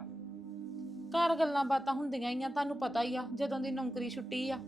ਘਰ ਗੱਲਾਂ ਬਾਤਾਂ ਹੁੰਦੀਆਂ ਹੀ ਆ ਤੁਹਾਨੂੰ ਪਤਾ ਹੀ ਆ ਜਦੋਂ ਦੀ ਨੌਕਰੀ ਛੁੱਟੀ ਆ।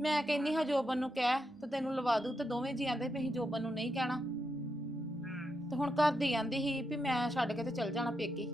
ਮੈਂ ਕਹਿੰਨੀ ਹਾਂ ਜੋਬਨ ਨੂੰ ਕਹਿ ਤੇ ਤੈਨੂੰ ਲਵਾ ਦੂ ਤੇ ਦੋਵੇਂ ਜੀ ਆਂਦੇ ਵੀ ਅਸੀਂ ਜੋਬਨ ਨੂੰ ਨਹੀਂ ਕਹਿਣਾ। ਹੂੰ। ਤੇ ਹੁਣ ਘਰ ਦੀ ਆਂਦੀ ਸੀ ਵੀ ਮੈਂ ਛੱਡ ਕੇ ਤੇ ਚੱਲ ਜਾਣਾ ਪੇਕੇ।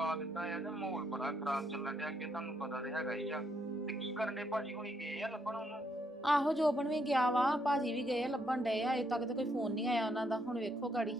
ਪਾ ਦਿੱਤਾ ਹੈ ਤੇ ਮਾਹੌਲ ਬੜਾ ਖਰਾਬ ਚੱਲਣ ਡਿਆ ਅੱਗੇ ਤੁਹਾਨੂੰ ਪਤਾ ਤੇ ਹੈਗਾ ਹੀ ਆ। ਤੇ ਕੀ ਕਰਨੇ ਭਾਜੀ ਹੁਣੀ ਗਏ ਆ ਲੱਭਣ ਉਹਨੂੰ? ਆਹੋ ਜੋਬਨ ਵੀ ਗਿਆ ਵਾ ਭਾਜੀ ਵੀ ਗਏ ਆ ਲੱਭਣ ਡਏ ਆ ਅਜੇ ਤੱਕ ਤੇ ਕੋਈ ਫੋਨ ਨਹੀਂ ਆਇਆ ਉਹਨਾਂ ਦਾ ਹੁਣ ਵੇਖੋ ਗਾੜੀ।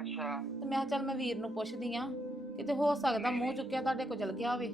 ਅੱਛਾ। ਤੇ ਮੈਂ ਕਿਹਾ ਚੱਲ ਮੈਂ ਵੀਰ ਨੂੰ ਪੁੱਛਦੀ ਆ ਕਿਤੇ ਹੋ ਸਕਦਾ ਮੂੰਹ ਚੁੱਕਿਆ ਤੁਹਾਡੇ ਕੋਲ ਚਲ ਗਿਆ ਹੋਵੇ।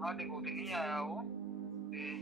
ਸਾਡੇ ਕੋਲ ਤੇ ਨਹੀਂ ਆਇਆ ਉਹ ਤੇ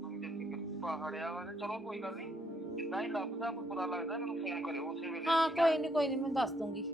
ਤੁਸੀਂ ਤੇ ਫਿਕਰ ਪਾ ਹੜਿਆ ਵਾ ਤੇ ਚਲੋ ਕੋਈ ਗੱਲ ਨਹੀਂ ਜਿੱਦਾਂ ਹੀ ਲੱਭਦਾ ਕੋਈ ਪਤਾ ਲੱਗਦਾ ਮੈਨੂੰ ਫੋਨ ਕਰਿਓ ਉਸੇ ਵੇਲੇ। ਹਾਂ ਠੀਕ ਆ? ਕੋਈ ਨਹੀਂ ਕੋਈ ਨਹੀਂ ਮੈਂ ਦੱਸ ਦੂੰਗੀ।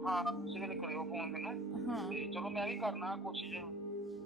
ਹਾਂ ਉਸੇ ਵੇਲੇ ਕਰਿਓ ਫੋਨ ਮੈਨੂੰ। ਹਾਂ। ਤੇ ਚਲੋ ਮੈਂ ਵੀ ਕਰਨਾ ਕੋਸ਼ਿਸ਼।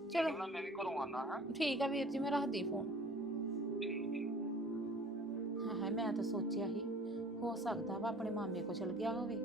ਚਲੋ। ਚਲੋ ਮੈਂ ਵੀ ਘਰੋਂ ਆਣਾ ਹਾਂ। ਠੀਕ ਆ ਵੀਰ ਜੀ ਮੈਂ ਰੱਖਦੀ ਫੋਨ ਠੀਕ ਠੀਕ ਹਾਂ ਹਾਂ ਮੈਂ ਤਾਂ ਸੋਚਿਆ ਸੀ ਹੋ ਸਕਦਾ ਵਾ ਆਪਣੇ ਮਾਮੇ ਕੋਲ ਚਲ ਗਿਆ ਹੋਵੇ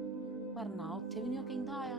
ਪਰ ਨਾ ਉੱਥੇ ਵੀ ਨਹੀਂ ਉਹ ਕਹਿੰਦਾ ਆਇਆ।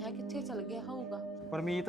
ਹੈ ਕਿੱਥੇ ਚਲ ਗਿਆ ਹੋਊਗਾ? ਪਰਮੀਤ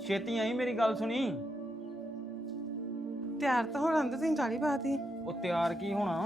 ਛੇਤੀ ਆਈ ਮੇਰੀ ਗੱਲ ਸੁਣੀ? ਤਿਆਰ ਤਾਂ ਹੋਣਾ ਤੇ ਤੁਸੀਂ ਚਾਲੀ ਪਾਤੀ ਉਹ ਤਿਆਰ ਕੀ ਹੋਣਾ?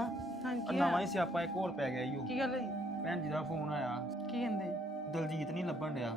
ਹਾਂ ਕੀ ਨਵਾਂ? ਹੀ ਸਿਆਪਾ ਇੱਕ ਹੋਰ ਪੈ ਗਿਆ ਈ ਉਹ। ਕੀ ਗੱਲ ਹੋਈ? ਭੈਣ ਜੀ ਦਾ ਫੋਨ ਆਇਆ। ਕੀ ਕਹਿੰਦੇ? ਦਲਜੀਤ ਨਹੀਂ ਲੱਭਣ ਡਿਆ।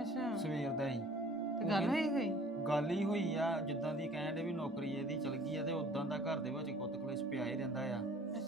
ਅੱਛਾ। ਸਵੇਰ ਦਾ ਹੀ। ਤੇ ਗੱਲ ਹੋਈ ਕੋਈ? ਗੱਲ ਹੀ ਹੋਈ ਆ ਜਿੱਦਾਂ ਦੀ ਕਹਿਣ ਦੇ ਵੀ ਨੌਕਰੀ ਇਹਦੀ ਚਲ ਗਈ ਆ ਤੇ ਉਦਾਂ ਦਾ ਘਰ ਦੇ ਵਿੱਚ ਕੁੱਤ ਕਲੇਸ਼ ਪਿਆ ਹੀ ਰਹਿੰਦਾ ਆ।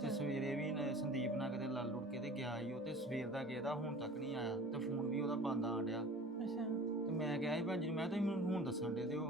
ਤੇ ਸਵੇਰੇ ਵੀ ਨ- ਸੰਦੀਪ ਨਾਲ ਕਿਤੇ ਲੜ ਲੁੜ ਕੇ ਤੇ ਗਿਆ ਈ ਉਹ ਤੇ ਸਵੇਰ ਦਾ ਗਿਆ ਦਾ ਹੁਣ ਤੱਕ ਨਹੀਂ ਆਇਆ ਤੇ ਫੋਨ ਵੀ ਉਹਦਾ ਬੰਦ ਆਣ ਡਿਆ। ਅੱਛਾ। ਤੇ ਮੈਂ ਕਿਹਾ ਸੀ ਭੈਣ ਜੀ ਨੂੰ ਮੈਂ ਤਾਂ ਮੈਨੂੰ ਹੁਣ ਦੱਸਣ ਦੇ ਦਿਓ।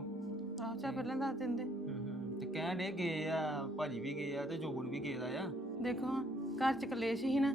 ਆਹ ਚਾ ਪਹਿਲਾਂ ਦੱਸ ਦਿੰਦੇ। ਹੂੰ ਹੂੰ। ਤੇ ਕਹਿਣ ਦੇ ਗਏ ਆ ਭਾਜੀ ਵੀ ਗਏ ਆ ਤੇ ਜੋਬਨ ਵੀ ਗਏ ਦਾ ਆ। ਦੇਖੋ ਹਾਂ, ਘਰ ਚ ਕਲੇਸ਼ ਹੀ ਨਾ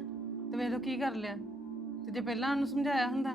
ਤੇ ਵੇਖ ਲਓ ਕੀ ਕਰ ਲਿਆ। ਤੇ ਜੇ ਪਹਿਲਾਂ ਉਹਨੂੰ ਸਮਝਾਇਆ ਹੁੰਦਾ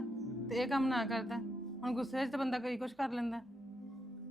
ਤੇ ਇਹ ਕੰਮ ਨਾ ਕਰਦਾ ਹੁਣ ਗੁੱਸੇ 'ਚ ਤਾਂ ਬੰਦਾ ਕਈ ਕੁਝ ਕਰ ਲੈਂਦਾ।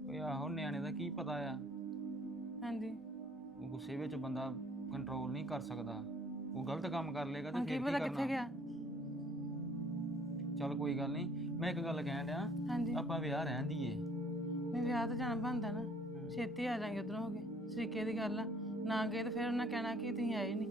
ਓਏ ਆਹੋ ਨਿਆਣੇ ਦਾ ਕੀ ਪਤਾ ਆ? ਹਾਂਜੀ। ਉਹ ਗੁੱਸੇ ਵਿੱਚ ਬੰਦਾ ਕੰਟਰੋਲ ਨਹੀਂ ਕਰ ਸਕਦਾ। ਉਹ ਗਲਤ ਕੰਮ ਕਰ ਲੇਗਾ ਤੇ ਹੁਣ ਕੀ ਫਿਰ ਪਤਾ ਕਿੱਥੇ ਗਿਆ? ਚੱਲ ਕੋਈ ਗੱਲ ਨਹੀਂ ਮੈਂ ਇੱਕ ਗੱਲ ਕਹਿਣ ਡਿਆ ਹਾਂਜੀ। ਆਪਾਂ ਵਿਆਹ ਰਹਿਣ ਦੀਏ। ਨਹੀਂ ਵਿਆਹ ਤਾਂ ਜਾਣਾ ਬਣਦਾ ਨਾ। ਛੇਤੀ ਆ ਜਾਾਂਗੇ ਉਧਰੋਂ ਹੋ ਕੇ ਸਰੀਕੇ ਦੀ ਗੱਲ ਆ। ਨਾ ਗਏ ਤਾਂ ਫਿਰ ਉਹਨਾਂ ਕਹਿਣਾ ਕਿ ਤੁਸੀਂ ਆਏ ਨਹੀਂ।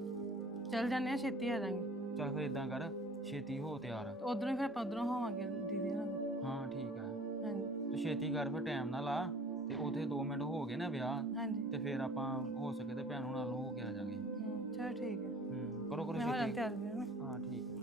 ਚੱਲ ਜਾਂਦੇ ਆ ਛੇਤੀ ਆ ਜਾਾਂਗੇ। ਚੱਲ ਫਿਰ ਇਦਾਂ ਕਰ ਛੇਤੀ ਹੋ ਤਿਆਰ। ਉਧਰੋਂ ਹੀ ਫਿਰ ਆਪਾਂ ਉਧਰੋਂ ਹੋਵਾਂਗੇ ਦੀਦੀ ਨਾਲ। ਹਾਂ ਠੀਕ ਆ ਹਾਂਜੀ। ਤੇ ਛੇਤੀ ਕਰ ਫਿਰ ਟਾਈਮ ਨਾਲ ਆ। ਤੇ ਉਥੇ 2 ਮਿੰਟ ਹੋ ਗਏ ਨਾ ਵਿਆਹ। ਹਾਂਜੀ। ਤੇ ਫਿਰ ਆਪਾਂ ਹੋ ਸਕੇ ਤੇ ਭੈਣ ਨੂੰ ਨਾਲ ਹੋ ਕੇ ਆ ਜਾਾਂਗੇ। ਹਮ, ਚਲੋ ਠੀਕ ਹੈ। ਹੂੰ ਕਰੋ ਕਰੋ ਮੈਂ ਹੋ ਜਾਂ ਛੇਤੀ ਤਿਆਰ ਫਿਰ ਨਾ? ਹਾਂ ਠੀਕ ਹੈ।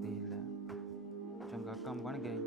ਦੇਖ ਲੈ ਚੰਗਾ ਕੰਮ ਬਣ ਗਿਆ ਈ।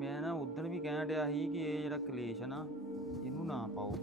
ਮੈਂ ਨਾ ਉਦੋਂ ਵੀ ਕਹਿਣ ਡਿਆ ਸੀ ਕਿ ਇਹ ਜਿਹੜਾ ਕਲੇਸ਼ ਹੈ ਨਾ ਇਹਨੂੰ ਨਾ ਪਾਓ।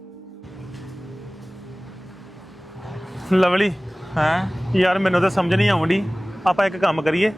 ਲਵਲੀ ਹਾਂ। ਯਾਰ ਮੈਨੂੰ ਤਾਂ ਸਮਝ ਨਹੀਂ ਆਉਂਦੀ। ਆਪਾਂ ਇੱਕ ਕੰਮ ਕਰੀਏ।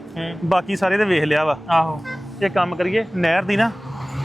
ਬਾਕੀ ਸਾਰੇ ਤੇ ਵੇਖ ਲਿਆ ਵਾ। ਆਹੋ। ਇਹ ਕੰਮ ਕਰੀਏ ਨਹਿਰ ਦੀ ਨਾ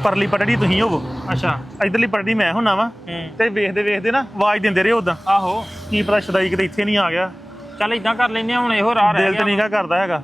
ਪਰਲੀ ਪਟੜੀ ਤੁਸੀਂ ਹੋਵੋ। ਅੱਛਾ। ਇਧਰਲੀ ਪਟੜੀ ਮੈਂ ਹੁੰਨਾ ਵਾ। ਹੂੰ। ਤੇ ਵੇਖਦੇ ਵੇਖਦੇ ਨਾ ਆਵਾਜ਼ ਦਿੰਦੇ ਰਹੇ ਉਦਾਂ ਆਹੋ। ਕੀ ਪਤਾ ਸ਼ਦਾਈ ਕਿਤੇ ਇੱਥੇ ਨਹੀਂ ਆ ਗਿਆ। ਚੱਲ ਇਦਾਂ ਕਰ ਲੈਨੇ ਆ ਹੁਣ ਇਹੋ ਰਾਹ ਰਹਿ ਦਿਲ ਗਿਆ। ਤੇ ਨਹੀਂਗਾ ਕਰਦਾ ਹੈਗਾ।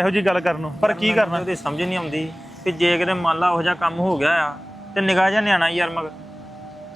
ਇਹੋ ਜੀ ਗੱਲ ਕਰਨ ਨੂੰ। ਪਰ ਕੀ ਕਰਨਾ? ਉਹਦੀ ਸਮਝ ਨਹੀਂ ਆਉਂਦੀ ਕਿ ਜੇ ਕਿਤੇ ਮੰਨ ਲਾ ਉਹ ਜਿਹਾ ਕੰਮ ਹੋ ਗਿਆ ਆ ਤੇ ਨਿਗਾਹ ਜਿਹਾ ਨਿਆਣਾ ਯਾਰ ਮਗਰ।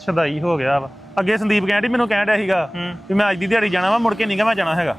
ਸ਼ਦਾਈ ਹੋ ਗਿਆ ਵਾ। ਅੱਗੇ ਸੰਦੀਪ ਕਹਿੰਦੀ ਮੈਨੂੰ ਕਹਿਣ ਡਿਆ ਸੀਗਾ ਵੀ ਮੈਂ ਅੱਜ ਦੀ ਦਿਹਾੜੀ ਜਾਣਾ ਵਾ ਮੁੜ ਕੇ ਨਹੀਂਗਾ ਮੈਂ ਜਾਣਾ ਹੈਗਾ।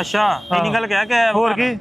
ਅੱਛਾ ਇੰਨੀ ਗੱਲ ਕਹਿ ਕੇ ਹੋਰ? ਕੀ?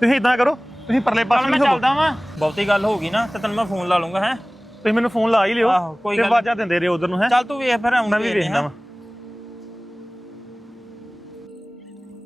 ਤੁਸੀਂ ਇਦਾਂ ਕਰੋ ਤੁਸੀਂ ਪਰਲੇ ਪਾਸੇ ਮੈਂ ਚੱਲਦਾ ਵਾਂ। ਬਹੁਤੀ ਗੱਲ ਹੋ ਗਈ ਨਾ ਤੇ ਤੈਨੂੰ ਮੈਂ ਫੋਨ ਲਾ ਲੂੰਗਾ ਹੈ। ਤੁਸੀਂ ਮੈਨੂੰ ਫੋਨ ਲਾ ਹੀ ਲਿਓ ਤੇ ਆਵਾਜ਼ਾਂ ਦਿੰਦੇ ਰਹੋ ਉਧਰ ਨੂੰ ਹੈ। ਚੱਲ ਤੂੰ ਵੇਖ ਫਿਰ ਆਉਂਦੇ ਮੈਂ ਵੀ ਵੇਖਦਾ ਵਾਂ।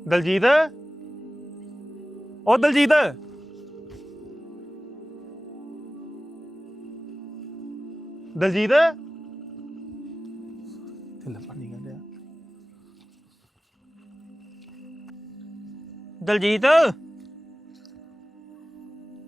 ਦਲਜੀਤ? ਉਹ ਦਲਜੀਤ? ਦਲਜੀਤ? ਦਲਜੀਤ?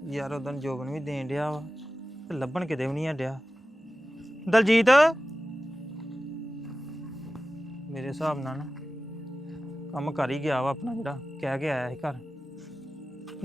ਯਾਰ ਉਦੋਂ ਜੋਬਨ ਵੀ ਦੇਣ ਡਿਆ ਵਾ ਤੇ ਲੱਭਣ ਕਿਤੇ ਵੀ ਨਹੀਂ ਆ ਡਿਆ ਦਲਜੀਤ? ਮੇਰੇ ਹਿਸਾਬ ਨਾਲ ਨਾ ਕੰਮ ਕਰ ਹੀ ਗਿਆ ਵਾ ਆਪਣਾ ਜਿਹੜਾ ਕਹਿ ਕੇ ਆਇਆ ਸੀ ਘਰ।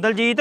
ਦਲਜੀਤ?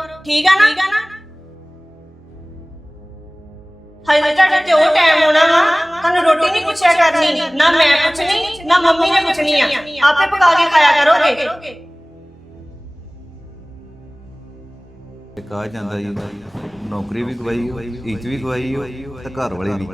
ਕਰੋ ਠੀਕ ਆ ਨਾ? ਹਜੇ ਤੁਹਾਡੇ ਤੇ ਉਹ ਟਾਈਮ ਆਉਣਾ ਵਾ। ਤੁਹਾਨੂੰ ਰੋਟੀ ਨਹੀਂ ਪੁੱਛਿਆ ਕਰਨੀ। ਨਾ ਮੈਂ ਪੁੱਛਣੀ ਨਾ ਮੰਮੀ ਨੇ ਪੁੱਛਣੀ ਆ। ਆਪੇ ਪਕਾ ਕੇ ਖਾਇਆ ਕਰੋਗੇ। ਆ ਜਾਂਦਾ ਜੀ। ਨੌਕਰੀ ਵੀ ਗਵਾਈ ਇੱਜ਼ਤ ਵੀ ਗਵਾਈ ਤੇ ਘਰ ਵਾਲੇ ਵੀ।